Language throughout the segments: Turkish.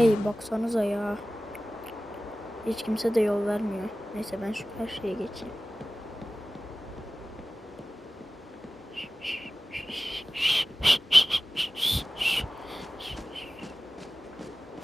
Hey baksanıza ya. Hiç kimse de yol vermiyor. Neyse ben şu karşıya geçeyim.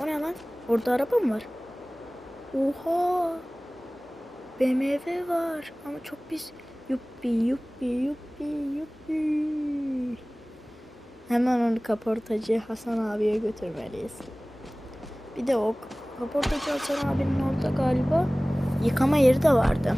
O ne lan? Orada araba mı var? Oha! BMW var ama çok pis. Yuppi yuppi yuppi yuppi. Hemen onu kaportacı Hasan abiye götürmeliyiz. Bir de o kaportacı Hasan abinin orada galiba yıkama yeri de vardı.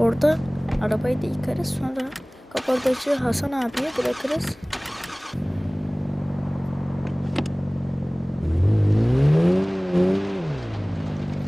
Orada arabayı da yıkarız sonra kaportacı Hasan abiye bırakırız.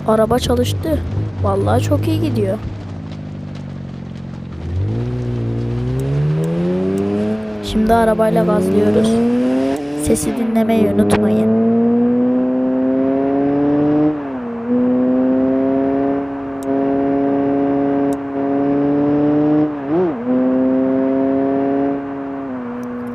Araba çalıştı. Vallahi çok iyi gidiyor. Şimdi arabayla gazlıyoruz. Sesi dinlemeyi unutmayın.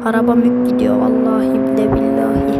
Araba mük gidiyor vallahi bile billahi.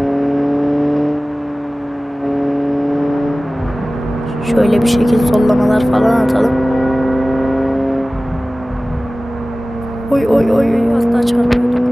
Şöyle bir şekil sollamalar falan atalım. Oy oy oy oy az daha çarpıyorduk.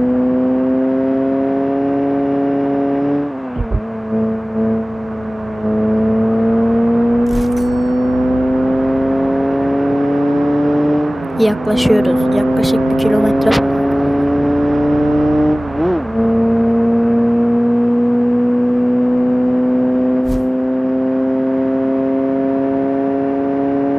Yaklaşıyoruz. Yaklaşık bir kilometre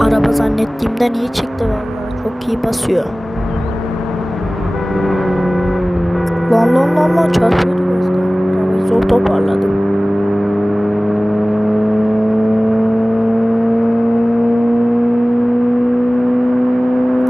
Araba zannettiğimden iyi çıktı vallahi. Çok iyi basıyor. Lan lan lan lan çarpıyordu daha. Arabayı zor toparladım.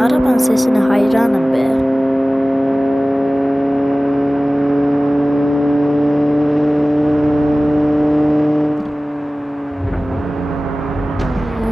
Arabanın sesine hayranım be.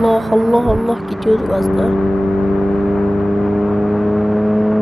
Allah Allah Allah gidiyorduk az daha.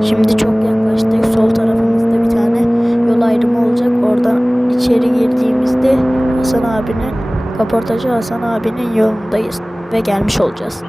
Şimdi çok yaklaştık. Sol tarafımızda bir tane yol ayrımı olacak. Oradan içeri girdiğimizde Hasan abinin, kaportacı Hasan abinin yolundayız ve gelmiş olacağız.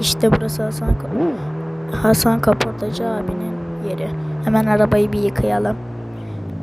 İşte burası Hasan Hasan kaportacı abinin yeri. Hemen arabayı bir yıkayalım.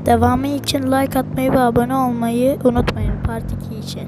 Devamı için like atmayı ve abone olmayı unutmayın. Part 2 için.